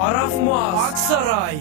Araf Muaz, Aksaray,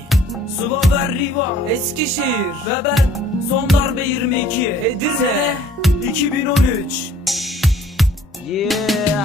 Sulaver Riva, Eskişehir ve ben son darbe 22 Edirne 2013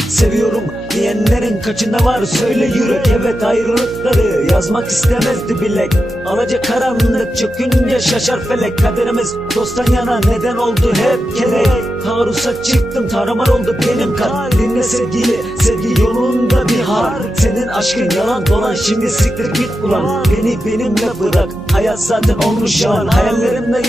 Seviyorum diyenlerin kaçında var? Söyle yürek Evet ayrılıkları yazmak istemezdi bilek. Alaca karanlık çökünce şaşar felek. Kaderimiz dosttan yana neden oldu hep gerek Taarruza çıktım tarumar oldu benim kan Dinle sevgili. Sevgi yolunda bir har Senin aşkın yalan dolan. Şimdi siktir git ulan. Beni benimle bırak. Hayat zaten olmuş yalan. Hayallerimle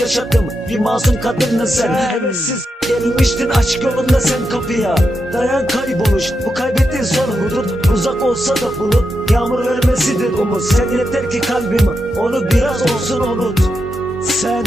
yaşadım bir masum kadınla sen. Hevetsiz Gelmiştin aşk yolunda sen kapıya. Dayan kayboluş bu kaybettiğin son hudut Uzak olsa da bulut Yağmur vermesidir umut. Sen yeter ki kalbim onu biraz olsun unut. Sen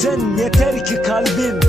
Sen yeter ki kalbim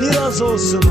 Biraz olsun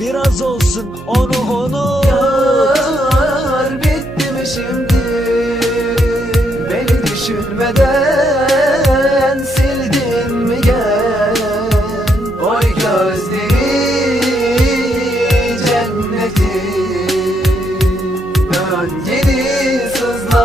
Biraz olsun onu onu Yar bitti mi şimdi? Beni düşünmeden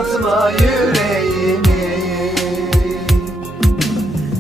sızlatma yüreğimi.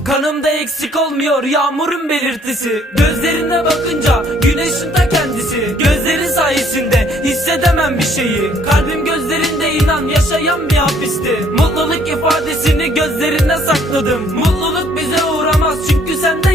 Kanımda eksik olmuyor yağmurun belirtisi. Gözlerine bakınca güneşin ta kendisi. Gözleri sayesinde hissedemem bir şeyi. Kalbim gözlerinde inan yaşayan bir hapisti. Mutluluk ifadesini gözlerinde sakladım. Mutluluk bize uğramaz çünkü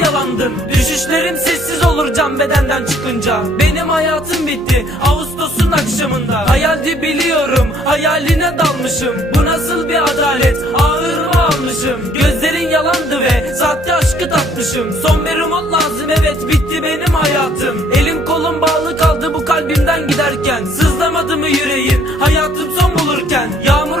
yalandın Düşüşlerim sessiz olur can bedenden çıkınca. Benim hayatım bitti Ağustos'un akşamında. Hayaldi biliyorum hayaline dalmışım. Bu nasıl bir adalet? Ağır mı almışım. Gözlerin yalandı ve sahte aşkı tatmışım Son bir umut lazım evet bitti benim hayatım. Elim kolum bağlı kaldı bu kalbimden giderken. Sızlamadı mı yüreğin hayatım son bulurken. Yağmur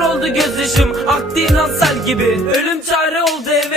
oldu gözyaşım aktı inan sel gibi. Ölüm çare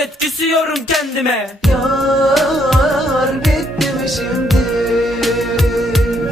Evet küsüyorum kendime. Yar bitti mi şimdi.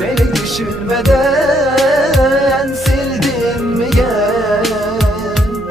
Beni düşünmeden sildin mi gel?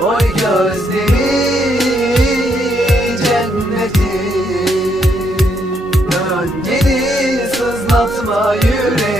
Oy gözleri cenneti. Dön geri sızlatma yüreği.